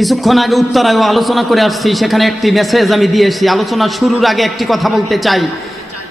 কিছুক্ষণ আগে উত্তরায় আলোচনা করে আসছি, সেখানে একটি মেসেজ আমি দিয়েছি আলোচনা শুরুর আগে একটি কথা বলতে চাই।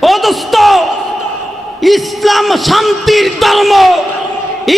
ও দোস্ত, ইসলাম শান্তির ধর্ম,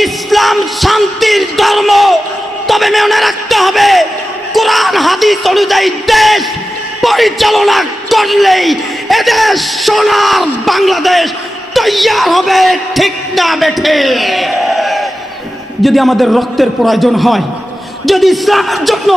ইসলাম শান্তির ধর্ম তবে মনে রাখতে হবে। কোরআন, হাদিস অনুযায়ী দেশ পরিচালনা করলেই এদেশ সোনার বাংলাদেশ তৈয়ার হবে, ঠিক না বেঠে। যদি আমাদের রক্তের প্রয়োজন হয় যদি ইসলামের জন্য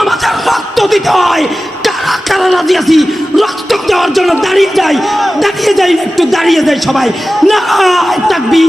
আমাদের রক্ত দিতে হয় কারা কারা রাজি আছি? রক্ত দেওয়ার জন্য দাঁড়িয়ে যাই দাঁড়িয়ে যাই না, একটু দাঁড়িয়ে যাই সবাই। নারায় থাকবি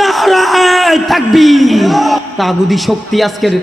নারায় থাকবি তাগুদি শক্তি আজকের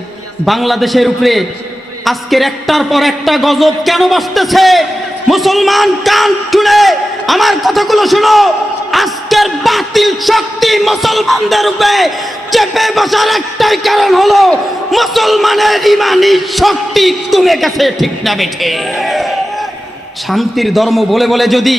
বাংলাদেশের উপরে আজকের একটার পর একটা গজব কেন বসতেছে? মুসলমান কান শুনে আমার কথাগুলো শুনো। আজকের বাতিল শক্তি মুসলমানদের উপরে চেপে বসার একটাই কারণ হলো মুসলমানের ইমানি শক্তি কমে গেছে ঠিক না বেঠে শান্তির ধর্ম বলে বলে যদি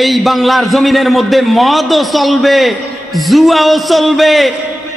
এই বাংলার জমিনের মধ্যে মদও চলবে, জুয়াও চলবে,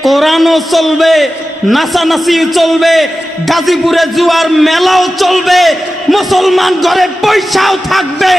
কোরআনও চলবে, নাচানাচিও চলবে, গাজীপুরে জুয়ার মেলাও চলবে, মুসলমান ঘরে পয়সাও থাকবে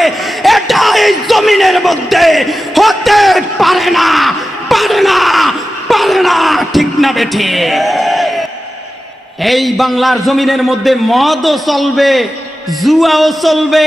এটা এই জমিনের মধ্যে হতে পারে না পারে না পারে না, ঠিক না বেঠে এই বাংলার জমিনের মধ্যে মদও চলবে, জুয়াও চলবে,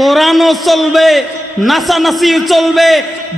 কোরআনও চলবে, নাচানাচিও চলবে,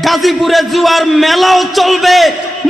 গাজীপুরে জুয়ার মেলাও চলবে,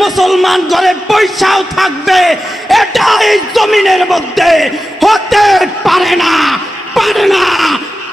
মুসলমান ঘরে পয়সাও থাকবে। এটা এই জমিনের মধ্যে হতে পারে না পারে না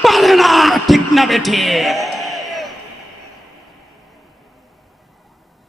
পারে না, ঠিক না বেঠি।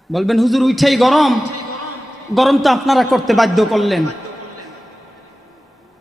বলবেন, হুজুর, উঠেই গরম। গরম তো আপনারা করতে বাধ্য করলেন।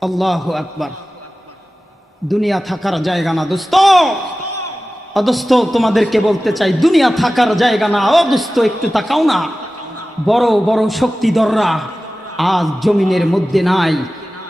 আল্লাহ আকবার। দুনিয়া থাকার জায়গা না দোস্ত। অদস্ত, তোমাদেরকে বলতে চাই, দুনিয়া থাকার জায়গা না। ও দোস্ত, একটু তাকাও না। বড় বড় শক্তিধররা আজ জমিনের মধ্যে নাই।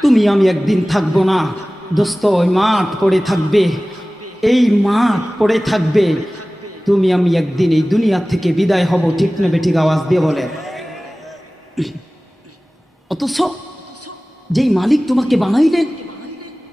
তুমি, আমি একদিন থাকব না। দোস্ত, ওই মাঠ পড়ে থাকবে। এই মাঠ পড়ে থাকবে। তুমি, আমি একদিন এই দুনিয়া থেকে বিদায় হব। ঠিক নেবে ঠিক আওয়াজ দিয়ে বলে। অথচ যেই মালিক তোমাকে বানাইলেন,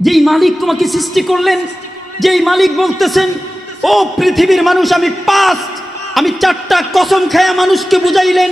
যেই মালিক তোমাকে সৃষ্টি করলেন, যেই মালিক বলতেছেন, ও পৃথিবীর মানুষ, আমি পাঁচ, আমি চারটা কসম খায়া মানুষকে বুঝাইলেন।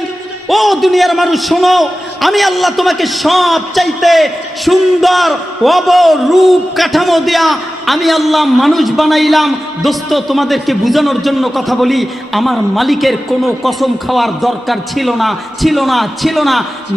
ও দুনিয়ার মানুষ, শোনো, আমি আল্লাহ তোমাকে সব চাইতে সুন্দর অব রূপ কাঠামো দেয়া আমি আল্লাহ মানুষ বানাইলাম। দোস্ত, তোমাদেরকে বোঝানোর জন্য কথা বলি, আমার মালিকের কোনো কসম খাওয়ার দরকার ছিল না ছিল না ছিল না।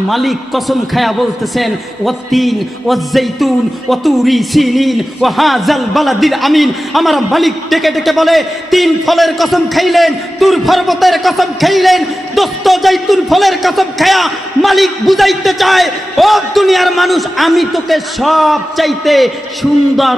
মালিক কসম খায়া বলতেছেন ও তিন ও জৈতুন ও তুরি সিনিন ও হাজাল বালাদির আমিন। আমার মালিক ডেকে ডেকে বলে, তিন ফলের কসম খাইলেন, তুর পর্বতের কসম খাইলেন। দোস্ত, জৈতুন ফলের কসম খায়া মালিক বুঝাইতে চায়, ও দুনিয়ার মানুষ, আমি তোকে সব চাইতে সুন্দর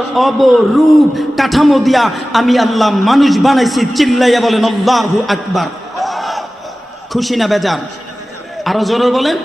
অবরূপ কাঠামো দিয়া আমি আল্লাহ মানুষ বানাইছি, চিল্লাইয়া বলেন, আল্লাহু আকবার। খুশি না বেজার? আরও জোরে বলেন,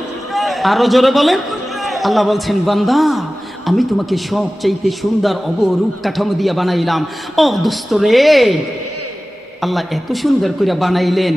আরও জোরে বলেন। আল্লাহ বলছেন, বান্দা, আমি তোমাকে সব চাইতে সুন্দর অবরূপ কাঠামো দিয়া বানাইলাম। ও দোস্ত রে! আল্লাহ এত সুন্দর করে বানাইলেন,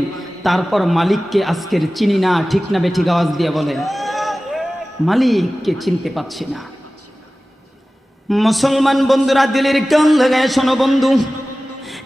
তারপর মালিককে আজকের চিনি না, ঠিক না বেঠিক আওয়াজ দিয়ে বলেন, মালিককে চিনতে পাচ্ছি না। মুসলমান বন্ধুরা, দিলের কান লাগায় শোনো বন্ধু।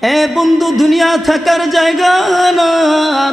এ বন্ধু, দুনিয়া থাকার জায়গা না,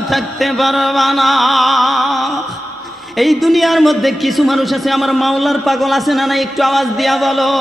থাকতে পারবা না। এই দুনিয়ার মধ্যে কিছু মানুষ আছে, আমার মাওলার পাগল আছে না না একটু আওয়াজ দিয়া বলো।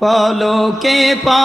পলকে পা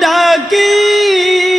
ডাকি।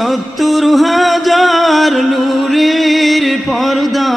সত্তর হাজার নূরের পর্দা।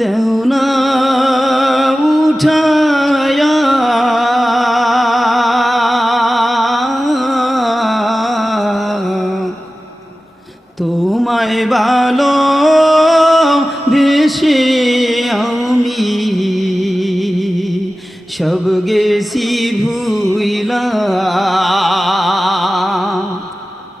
দেও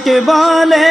আশেক বলে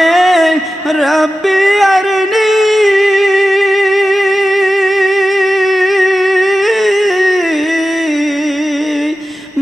রব্বি আরনি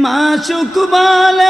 মাসুক বলে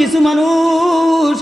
কিছু মানুষ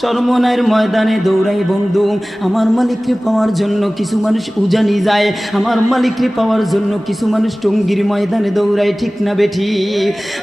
চরমনায়ের ময়দানে দৌড়াই বন্ধু, আমার মালিককে পাওয়ার জন্য কিছু মানুষ উজানি যায়, আমার মালিককে পাওয়ার জন্য কিছু মানুষ টঙ্গির ময়দানে দৌড়ায়, ঠিক না বেঠি?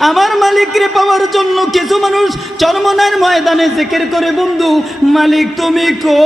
আমার মালিককে পাওয়ার জন্য কিছু মানুষ চরমনায়ের ময়দানে জেকের করে, বন্ধু, মালিক তুমি কো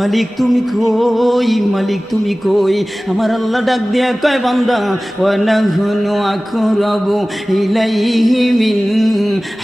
মালিক তুমি কই, মালিক তুমি কই? আমার আল্লাহ ডাক দিয়া কয়, বান্দা, ওয়া নাহনু আকরাবু ইলাইহি মিন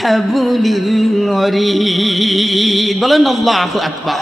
হাবুলিল ওয়ারিদ। বলেন আল্লাহু আকবার।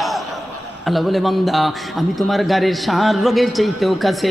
আল্লাহ বলে, বান্দা, আমি তোমার গাড়ির সার রোগের চাইতেও কাছে।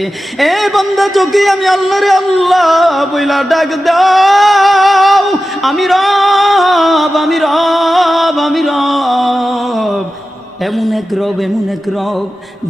এ বান্দা চোখে আমি আল্লাহ রে আল্লাহ বইলা ডাক দাও। আমি রব আমি রব আমি রব। এমন এক রব, এমন এক রব,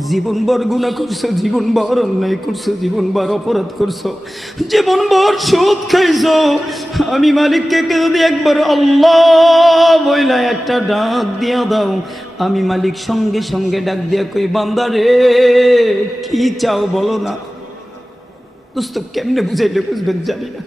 জীবন বর গুণা করছ, জীবন বর অন্যায় করছ, জীবন বর অপরাধ করছ, জীবন বর সুদ খাইছো। আমি মালিককে যদি একবার আল্লাহ বইলা একটা ডাক দিয়া দাও, আমি মালিক সঙ্গে সঙ্গে ডাক দিয়া কই, বান্দা রে, কি চাও বলো না? দোস্ত, কেমনে বুঝাইলে বুঝবেন জানি না।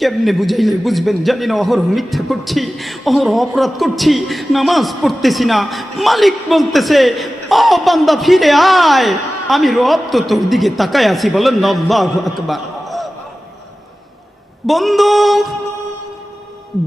কেমনে বুঝাইলে বুঝবেন? জানি না অহর মিথ্যা করছি অহর অপরাধ করছি, নামাজ পড়তেছি না। মালিক বলতেছে, ও বান্দা, ফিরে আয়। আমি রব তো তোর দিকে তাকায় আছি বলেন নব্বাহ আকবার। বন্ধু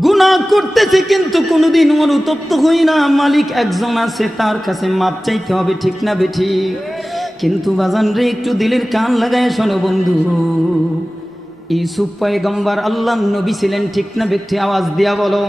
গুণা করতেছে কিন্তু কোনোদিন অনুতপ্ত হই না। মালিক একজন আছে, তার কাছে মাপ চাইতে হবে, ঠিক না বেঠি কিন্তু বাজান রে, একটু দিলের কান লাগায় শোনো বন্ধু। ইসুফ পয়গম্বর আল্লাহ নবী ছিলেন, ঠিক না ব্যক্তি? আওয়াজ দিয়া বলো।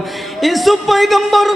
ইসুফ পয়গম্বর,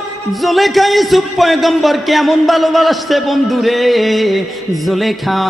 জোলেখা ইসুফ পয়গম্বর কেমন ভালোবাসছে বন্ধু রে জোলেখা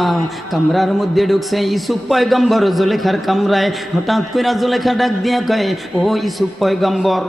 কামরার মধ্যে ঢুকছে ইসুফ পয়গম্বর জোলেখার কামরায় হঠাৎ করে জোলেখা ডাক দিয়া কয়, ও ইসুফ পয়গম্বর,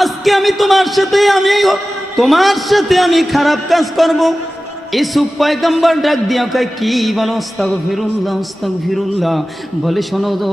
আজকে আমি তোমার সাথে আমি, তোমার সাথে আমি খারাপ কাজ করব। ইসুফ পয়গম্বর ডাক দিয়া কয়, কি বলো ওস্তাগ ফিরুল্লাহ ওস্তাগ ফিরুল্লাহ বলে, শোনো তো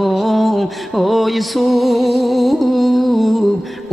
ও ইসুফ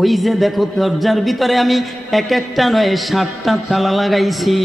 ওই যে দেখো দরজার ভিতরে আমি এক একটা নয় ষাটটা তালা লাগাইছি।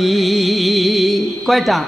কয়টা?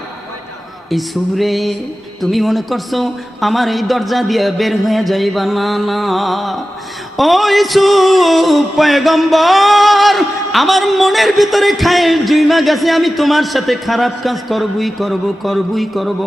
ইসুফ রে, তুমি মনে করছ আমার এই দরজা দিয়ে বের হয়ে যাইবা? না না। পয়গম্বর, আমার মনের ভিতরে খায়ের জুইমা গেছে, আমি তোমার সাথে খারাপ কাজ করবই করব করবই করব।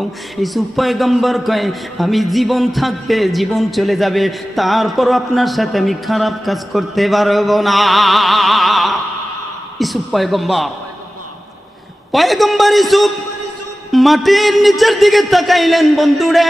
ইসুফ পয়গম্বর কয়, আমি জীবন থাকতে জীবন চলে যাবে, তারপর আপনার সাথে আমি খারাপ কাজ করতে পারব না। ইসুফ পয়গম্বর পয়গম্বর ইসুফ মাটির নিচের দিকে তাকাইলেন বন্ধুরে।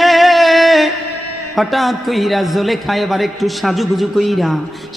হঠাৎ কইরা জলে খায় এবার একটু সাজুগুজু কইরা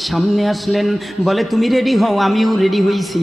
সামনে আসলেন, বলে, তুমি রেডি হও, আমিও রেডি হইছি।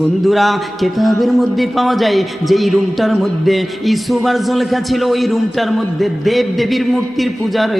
বন্ধুরা, কেতাবের মধ্যে পাওয়া যায় যে এই রুমটার মধ্যে ইসুব আর জলেখা ছিল, ওই রুমটার মধ্যে দেব দেবীর মূর্তির পূজার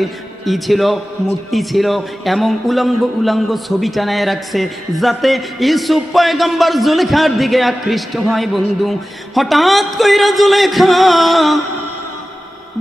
ই ছিল, মূর্তি ছিল এমন উলঙ্গ উলঙ্গ ছবি টানায় রাখছে, যাতে ইসুফ পয়গম্বর জুলেখার দিকে আকৃষ্ট হয়। বন্ধু, হঠাৎ কইরা জুলেখা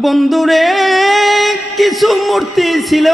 বন্ধুরে, কিছু মূর্তি ছিল।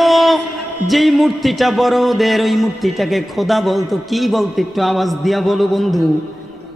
যেই মূর্তিটা বড়দের, ওই মূর্তিটাকে খোদা বলতো। কি বলতো, একটু আওয়াজ দিয়া বলো বন্ধু।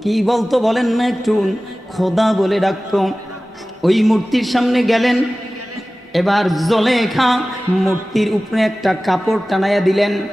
কি বলতো, বলেন না একটু। খোদা বলে ডাকতো। ওই মূর্তির সামনে গেলেন। এবার জলেখা মূর্তির উপরে একটা কাপড় টানাইয়া দিলেন।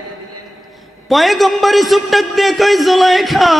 পয়গম্বরী সুপটাক দিয়ে কই জলেখা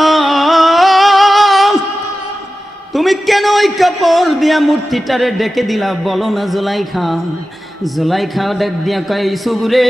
তুমি কেন ওই কাপড় দিয়া মূর্তিটারে ডেকে দিলা? বলো না জুলাইখা। জুলাইখা ডাক দিয়া কয় ইসুফ রে,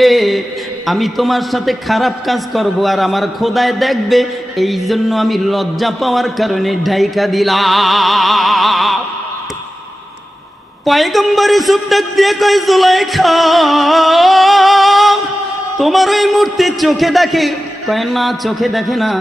আমি তোমার সাথে খারাপ কাজ করব আর আমার খোদায় দেখবে এই জন্য আমি লজ্জা পাওয়ার কারণে ঢাইকা দিলাম পয়গম্বর ইসুফ ডাক দিয়ে কয় জোলাই খা তোমার ওই মূর্তি চোখে দেখে? কয়, না, চোখে দেখে না।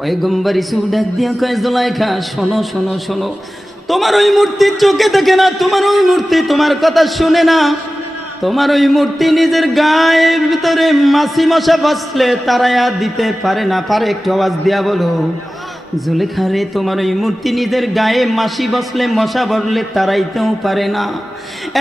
পয়গম্বর ইসুফ ডাক দিয়ে কয়, জুলাইখা, শোনো শোনো শোনো। তোমার ওই মূর্তি চোখে দেখে না, তোমার ওই মূর্তি তোমার কথা শুনে না। তোমার ওই মূর্তি নিজের গায়ের ভিতরে মাসি মশা বসলে তারায়া দিতে পারে না। পারে, একটু আওয়াজ দিয়া বলো। জুলেখা রে, তোমার ওই মূর্তি নিজের গায়ে মাসি বসলে মশা বসলে তারাইতেও পারে না।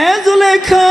এ জুলেখা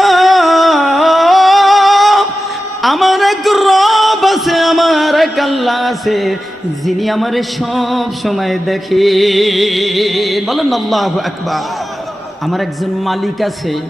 আমার এক রব আছে, আমার এক আল্লাহ আছে, যিনি আমারে সব সময় দেখে। বলেন আল্লাহ আকবার। আমার একজন মালিক আছে,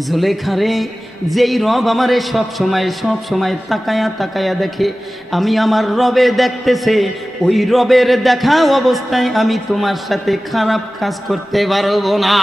জুলেখারে, যেই রব আমারে সব সময় সব সময় তাকায়া তাকায়া দেখে, আমি আমার রবে দেখতেছে, ওই রবের দেখা অবস্থায় আমি তোমার সাথে খারাপ কাজ করতে পারব না।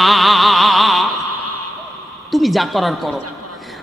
তুমি যা করার করো।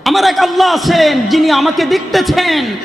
আমার এক আল্লাহ আছেন, যিনি আমাকে দেখতেছেন।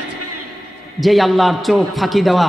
যেই আল্লাহর চোখ ফাঁকি দেওয়া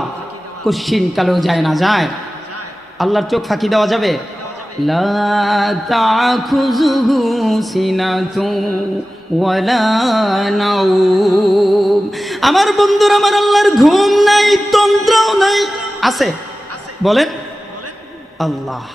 কশ্চিন কালেও যায় না, যায়। আল্লাহর চোখ ফাঁকি দেওয়া যাবে? আমার বন্ধুর, আমার আল্লাহর ঘুম নাই, তন্ত্রও নাই। আছে? বলেন। আল্লাহ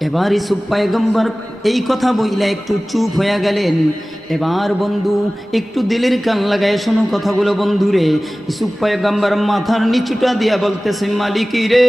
এবার ইসুফ পায়গম্বর এই কথা বইলে একটু চুপ হয়ে গেলেন। এবার বন্ধু, একটু দিলের কান লাগায় শোনো কথাগুলো বন্ধুরে। ইসুফ পায়গম্বর মাথার নিচুটা দিয়া বলতেছে, মালিক রে,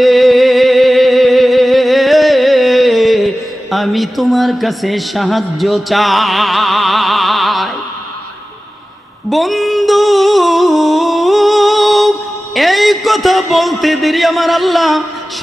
আমি তোমার কাছে সাহায্য চাই। বন্ধু, এই কথা বলতে দেরি আমার আল্লাহ।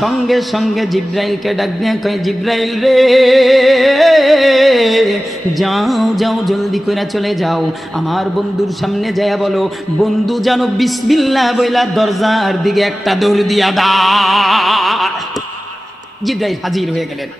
সঙ্গে সঙ্গে জিব্রাইলকে ডাক দিয়ে কয়, জিব্রাইল রে, যাও যাও, জলদি করে চলে যাও। আমার বন্ধুর সামনে যায় বলো, বন্ধু যেন বিসমিল্লা বইলা দরজার দিকে একটা দৌড় দিয়া দা জিব্রাইল হাজির হয়ে গেলেন।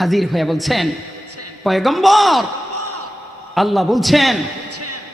হাজির হয়ে বলছেন, পয়গম্বর, আল্লাহ বলছেন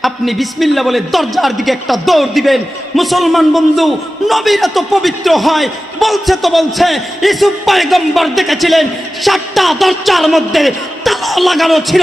আপনি বিসমিল্লা বলে দরজার দিকে একটা দৌড় দিবেন। মুসলমান বন্ধু, নবীর এত পবিত্র হয়, বলছে তো বলছে ইসুফ পয়গম্বর দেখেছিলেন, সাতটা দরজার মধ্যে তালা লাগানো ছিল,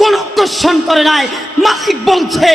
কোন কোশ্চন করে নাই। মালিক বলছে,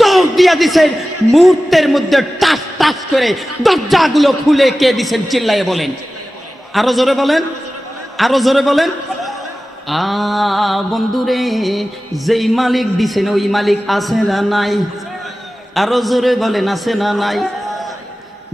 দৌড় দিয়া দিছেন, মুহূর্তের মধ্যে টাস টাস করে দরজাগুলো খুলে কে দিছেন, চিল্লাইয়ে বলেন। আরও জোরে বলেন, আরও জোরে বলেন। আ, বন্ধুরে, যেই মালিক দিছেন, ওই মালিক আছে না নাই? আরও জোরে বলেন, আছে না নাই?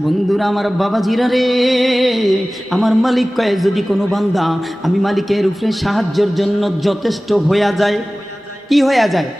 বন্ধুরা, আমার বাবা জিরা রে, আমার মালিক কয়ে, যদি কোনো বান্দা আমি মালিকের উপরে সাহায্যের জন্য যথেষ্ট হইয়া যায়, কি হইয়া যায়?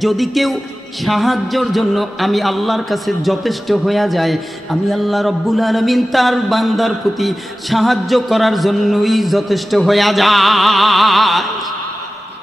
যদি কেউ সাহায্যর জন্য আমি আল্লাহর কাছে যথেষ্ট হইয়া যায় আমি আল্লাহ রব্বুল আলমিন তার বান্দার প্রতি সাহায্য করার জন্যই যথেষ্ট হইয়া যায়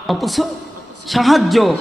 অথচ সাহায্য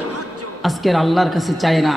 আজকের আল্লাহর কাছে চায় না।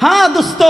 হ্যাঁ দোস্ত,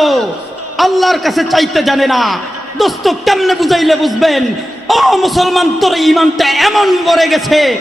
আল্লাহর কাছে চাইতে জানে না। দোস্ত, কেমনে বুঝাইলে বুঝবেন? ও মুসলমান, তোর ইমানটা এমন মরে গেছে।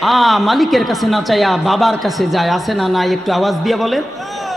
আ, মালিকের কাছে না চাইয়া বাবার কাছে যায় আসে না নাই, একটু আওয়াজ দিয়ে বলেন।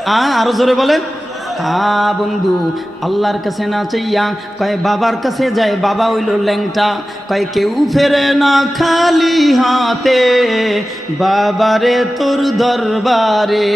আরও জোরে বলেন। হ্যাঁ বন্ধু, আল্লাহর কাছে না চাইয়া কয় বাবার কাছে যায়, বাবা হইল ল্যাংটা। কয় কেউ ফেরে না খালি হাতে, বাবারে তোর দরবারে।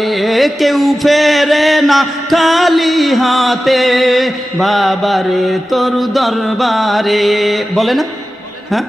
কেউ ফেরে না খালি হাতে, বাবারে তোর দরবারে। বলে না? হ্যাঁ?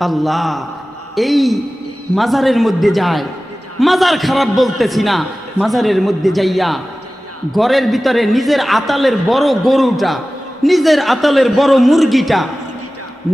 আল্লাহ, এই মাজারের মধ্যে যায়। মাজার খারাপ বলতেছি না। মাজারের মধ্যে যাইয়া, ঘরের ভিতরে নিজের আতালের বড় গরুটা, নিজের আতালের বড় মুরগিটা,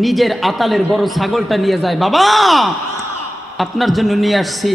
নিজের আতালের বড় ছাগলটা নিয়ে যায়, বাবা, আপনার জন্য নিয়ে আসছি।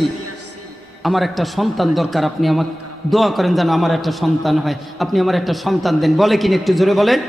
আমার একটা সন্তান দরকার, আপনি আমাকে দোয়া করেন যেন আমার একটা সন্তান হয়। আপনি আমার একটা সন্তান দেন। বলে কিনা একটু জোরে বলেন?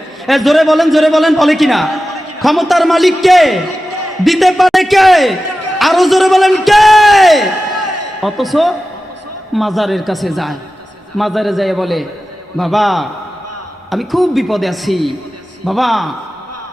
জোরে বলেন জোরে বলেন, বলে কিনা? ক্ষমতার মালিক কে? দিতে পারে কে? আরও জোরে বলেন, কে? অথচ মাজারের কাছে যায়। মাজারে যায় বলে, বাবা, আমি খুব বিপদে আছি। বাবা,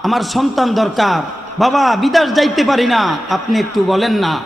আমার সন্তান দরকার। বাবা, বিদেশ যাইতে পারি না। আপনি একটু বলেন না।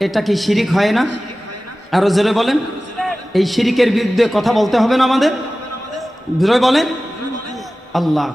এটা কি শিরিক হয় না? আরও জোরে বলেন, এই শিরিকের বিরুদ্ধে কথা বলতে হবে না আমাদের? জোরে বলেন, আল্লাহ,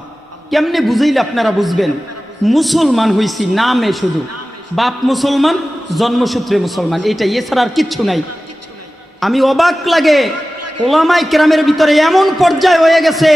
কেমনে বুঝাইলে আপনারা বুঝবেন? মুসলমান হইছি, নামে শুধু। বাপ মুসলমান, জন্মসূত্রে মুসলমান। এটা এছাড়া আর কিচ্ছু নাই। আমি অবাক লাগে। ওলামাই কেরামের ভিতরে এমন পর্যায়ে হয়ে গেছে,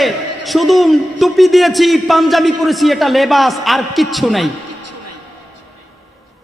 শুধু টুপি দিয়েছি, পাঞ্জাবি পরেছি, এটা লেবাস, আর কিচ্ছু নাই।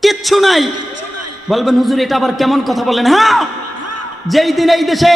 কিচ্ছু নাই। বলবেন, হুজুর, এটা আবার কেমন কথা বলেন? হ্যাঁ যেই দিন এই দেশে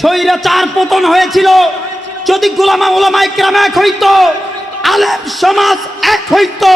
স্বৈরাচার পতন হয়েছিল, যদি গোলামা ওলামা ইকরাম এক হইতো, আলেম সমাজ এক হইতো,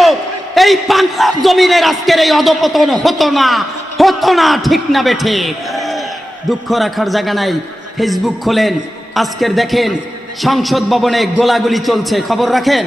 এই পাঞ্জাব জমিনের আজকের এই অধপতন হতো না হতো না, ঠিক না বেঠে। দুঃখ রাখার জায়গা নাই। ফেসবুক খোলেন, আজকের দেখেন, সংসদ ভবনে গোলাগুলি চলছে, খবর রাখেন?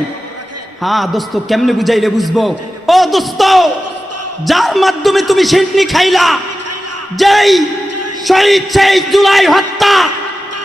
হ্যাঁ দোস্ত, কেমনে বুঝাইলে বুঝব? ও দোস্ত, যার মাধ্যমে তুমি সিন্নি খাইলা, যেই শহীদ সেই জুলাই হত্যা,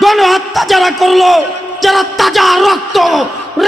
গণহত্যা যারা করল, যারা তাজা রক্ত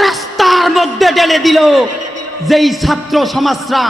রাস্তার মধ্যে ঢেলে দিল, যেই ছাত্র সমাজরা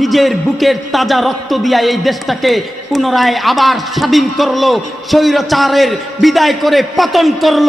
নিজের বুকের তাজা রক্ত দিয়া এই দেশটাকে পুনরায় আবার স্বাধীন করল, স্বৈরাচারের বিদায় করে পতন করল,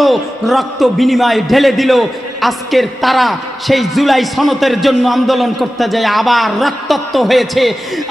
রক্ত বিনিময় ঢেলে দিল। আজকের তারা সেই জুলাই সনতের জন্য আন্দোলন করতে যায়, আবার রক্তাক্ত হয়েছে।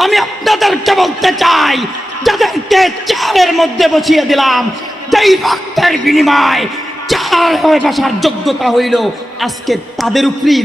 আমি আপনাদেরকে বলতে চাই, যাদেরকে চারের মধ্যে বসিয়ে দিলাম, যেই রক্তের বিনিময় চার হয়ে বসার যোগ্যতা হইল, আজকে তাদের উপরই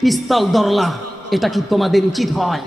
পিস্তল দরলা এটা কি তোমাদের উচিত হয়?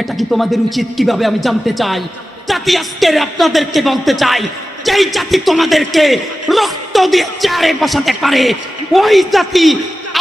এটা কি তোমাদের উচিত? কীভাবে আমি জানতে চাই? জাতি আজকের আপনাদেরকে বলতে চাই, যেই জাতি তোমাদেরকে রক্ত দিয়ে চারে বসাতে পারে, ওই জাতি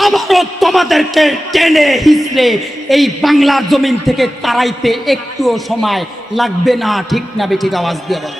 আবারও তোমাদেরকে টেনে হিসড়ে এই বাংলার জমিন থেকে তারাইতে একটুও সময় লাগবে না। ঠিক না বেঠিক আওয়াজ দিয়ে বলো।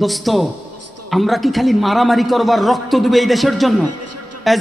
দোস্ত, আমরা কি খালি মারামারি করবার রক্ত দেবে এই দেশের জন্য?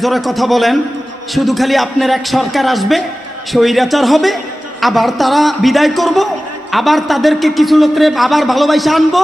জোরে কথা বলেন, শুধু খালি আপনার এক সরকার আসবে স্বৈরাচার হবে, আবার তারা বিদায় করব, আবার তাদেরকে কিছু লোকরে আবার ভালোবাসা আনব,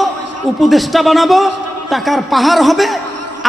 উপদেষ্টা বানাবো, টাকার পাহাড় হবে,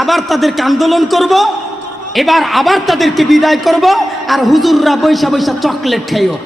আবার তাদেরকে আন্দোলন করব, এবার আবার তাদেরকে বিদায় করব, আর হুজুররা বৈশা বৈশা চকলেট খাইও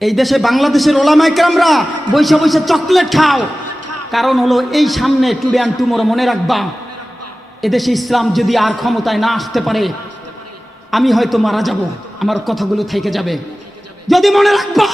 এই দেশে বাংলাদেশের ওলামাইকরামরা বৈশা বৈশা চকলেট খাও। কারণ হলো এই সামনে টুডে অ্যান্ড টুমোরো মনে রাখবা, এদেশে ইসলাম যদি আর ক্ষমতায় না আসতে পারে, আমি হয়তো মারা যাব। আমার কথাগুলো থেকে যাবে। যদি মনে রাখবা,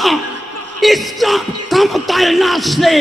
ইসলাম ক্ষমতায় না আসলে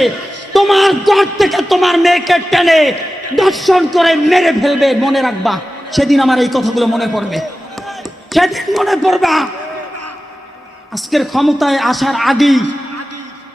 তোমার ঘর থেকে তোমার মেয়েকে টেনে দর্শন করে মেরে ফেলবে মনে রাখবা। সেদিন আমার এই কথাগুলো মনে পড়বে। সেদিন মনে পড়বা, আজকের ক্ষমতায় আসার আগেই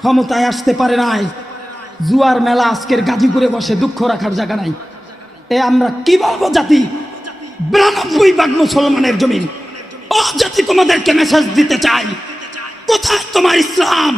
ক্ষমতায় আসতে পারে নাই। জুয়ার মেলা আজকের গাজীপুরে বসে দুঃখ রাখার জায়গা নাই। এ আমরা কি বলব জাতি? বিরানব্বই ভাগ মুসলমানের জমিন। জাতি তোমাদেরকে মেসেজ দিতে চাই, কোথায় তোমার ইসলাম?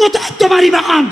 কোথায় তোমার ইমান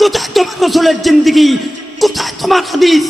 কোথায় তোমার রসুলের জিন্দিগি? কোথায় তোমার হাদিস?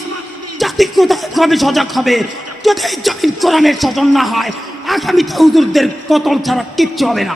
জাতি কোথায় হবে সজাগ হবে? যদি জমিন কোরআনের শাসন না হয়, আগামীতে হুজুরদের পতন ছাড়া কিচ্ছু হবে না।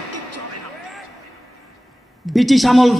ব্রিটিশ আমল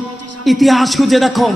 ইতিহাস খুঁজে দেখো।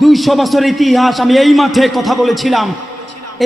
দুইশো বছরের ইতিহাস, আমি এই মাঠে কথা বলেছিলাম।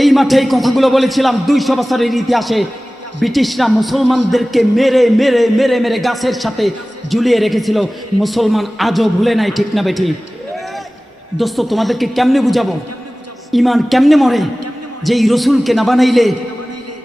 এই মাঠে এই কথাগুলো বলেছিলাম দুইশো বছরের ইতিহাসে। ব্রিটিশরা মুসলমানদেরকে মেরে মেরে মেরে মেরে গাছের সাথে ঝুলিয়ে রেখেছিল। মুসলমান আজও ভুলে নাই, ঠিক না বেঠি দোস্ত, তোমাদেরকে কেমনে বুঝাবো? ইমান কেমনে মরে? যে এই রসুলকে না বানাইলে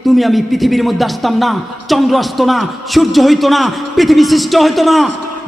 তুমি আমি পৃথিবীর মধ্যে আসতাম না, চন্দ্র আসতো না, সূর্য হইতো না, পৃথিবী সৃষ্ট হইতো না।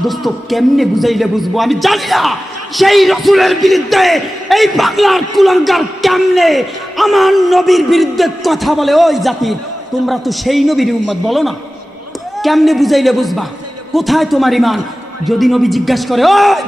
দোস্ত, কেমনে বুঝাইলে বুঝব? আমি জানি না। সেই রসুলের বিরুদ্ধে এই বাংলার কুলঙ্কার কেমনে? আমার নবীর বিরুদ্ধে কথা বলে, ওই জাতির তোমরা তো সেই নবীর উম্মত বলো না। কেমনে বুঝাইলে বুঝবা? কোথায় তোমার ইমান যদি নবী জিজ্ঞাসা করে, ওই,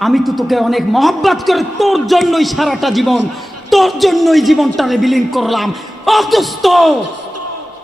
আমি তো তোকে অনেক মহব্বত করে, তোর জন্যই সারাটা জীবন, তোর জন্যই জীবনটারে বিলীন করলাম। অসুস্থ!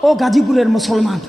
ও গাজীপুরের মুসলমান,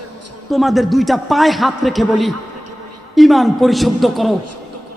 তোমাদের দুইটা পায়ে হাত রেখে বলি ইমান পরিশুদ্ধ করো।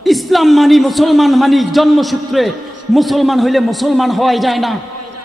ইসলাম মানি, মুসলমান মানি, জন্মসূত্রে মুসলমান হইলে মুসলমান হওয়াই যায় না।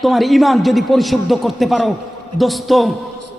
তোমার ইমান যদি পরিশুদ্ধ করতে পারো, দোস্ত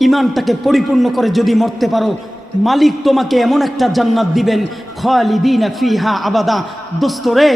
ইমানটাকে পরিপূর্ণ করে যদি মরতে পারো, মালিক তোমাকে এমন একটা জান্নাত দিবেন, খালিদিনা ফিহা আবাদা। দোস্ত রে,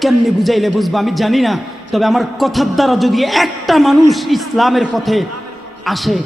কেমনি বুঝাইলে বুঝব? আমি জানি না। তবে আমার কথার দ্বারা যদি একটা মানুষ ইসলামের পথে আসে,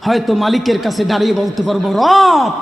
হয়তো মালিকের কাছে দাঁড়িয়ে বলতে পারব, রব,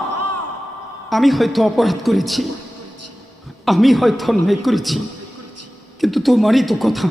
আমি হয়তো অপরাধ করেছি। আমি হয়তো অন্যায় করেছি। কিন্তু তোমারই তো কথা।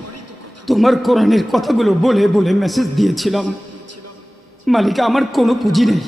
তোমার কোরআনের কথাগুলো বলে বলে মেসেজ দিয়েছিলাম। মালিক, আমার কোনো পুঁজি নেই।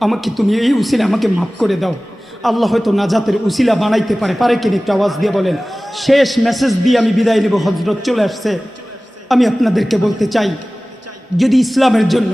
আমাকে তুমি এই উসিলা আমাকে মাফ করে দাও। আল্লাহ হয়তো নাজাতের উসিলা বানাইতে পারে। পারে কিনা একটু আওয়াজ দিয়ে বলেন। শেষ মেসেজ দিয়ে আমি বিদায় নেব হজরত চলে আসছে। আমি আপনাদেরকে বলতে চাই, যদি ইসলামের জন্য,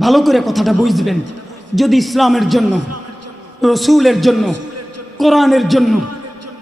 ভালো করে কথাটা বুঝবেন, যদি ইসলামের জন্য, রসুলের জন্য, কোরআনের জন্য,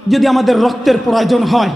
যদি আমাদের রক্তের প্রয়োজন হয়,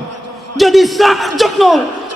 যদি ইসলামের জন্য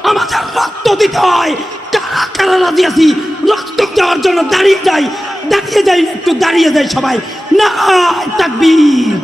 আমাদের রক্ত দিতে হয়, কারা কারা রাজি আছি? রক্ত দেওয়ার জন্য দাঁড়িয়ে যাই দাঁড়িয়ে যাই, একটু দাঁড়িয়ে যাই সবাই। নারায় তাকবীর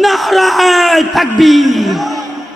নারায় তাকবীর।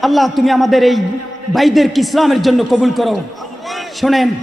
আল্লাহ, তুমি আমাদের এই ভাইদেরকে ইসলামের জন্য কবুল করো? শোনেন,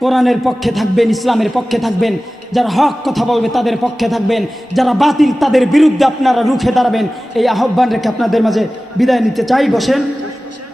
কোরআনের পক্ষে থাকবেন, ইসলামের পক্ষে থাকবেন। যারা হক কথা বলবে, তাদের পক্ষে থাকবেন। যারা বাতিল, তাদের বিরুদ্ধে আপনারা রুখে দাঁড়াবেন। এই আহ্বান রেখে আপনাদের মাঝে বিদায় নিতে চাই। বসেন,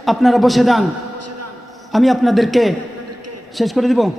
আপনারা বসে যান। আমি আপনাদেরকে শেষ করে দিব।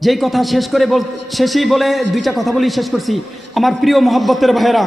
যেই কথা শেষ করে বল, শেষেই বলে দুইটা কথা বলেই শেষ করছি। আমার প্রিয় মহব্বতের ভাইয়েরা,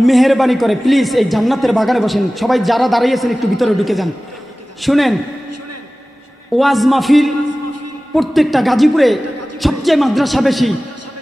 মেহরবানি করে প্লিজ এই জান্নাতের বাগানে বসেন। সবাই যারা দাঁড়িয়েছেন একটু ভিতরে ঢুকে যান। শুনেন, ওয়াজ মাহফিল প্রত্যেকটা গাজীপুরে সবচেয়ে মাদ্রাসা বেশি,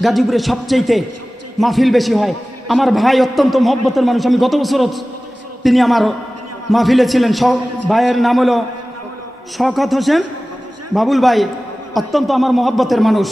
গাজীপুরে সবচেয়েতে মাহফিল বেশি হয়। আমার ভাই অত্যন্ত মহব্বতের মানুষ। আমি গত বছরও তিনি আমার মাহফিলে ছিলেন। স ভাইয়ের নাম হলো শওকত হোসেন বাবুল ভাই। অত্যন্ত আমার মহব্বতের মানুষ।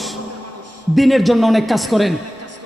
দিনের জন্য অনেক কাজ করেন।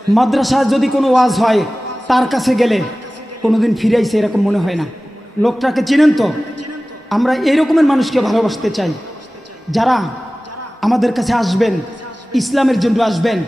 মাদ্রাসায় যদি কোনো ওয়াজ হয়, তার কাছে গেলে কোনোদিন ফিরে আইসে এরকম মনে হয় না। লোকটাকে চিনেন তো? আমরা এই রকমের মানুষকে ভালোবাসতে চাই। যারা আমাদের কাছে আসবেন, ইসলামের জন্য আসবেন,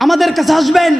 আমাদের কাছে আসবেন।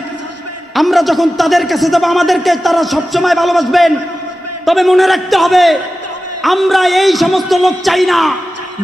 আমরা যখন তাদের কাছে যাব, আমাদেরকে তারা সবসময় ভালোবাসবেন। তবে মনে রাখতে হবে, আমরা এই সমস্ত লোক চাই না।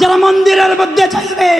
যারা মন্দিরের মধ্যে চাইবে,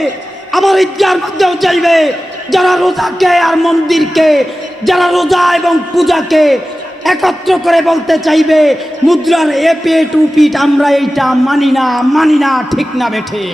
আবার ঈদগার মধ্যেও চাইবে, যারা রোজাকে আর মন্দিরকে, যারা রোজা এবং পূজাকে একত্র করে বলতে চাইবে, মুদ্রার এ পেট উপিট আমরা এইটা মানি না মানি না, ঠিক না বেঠে।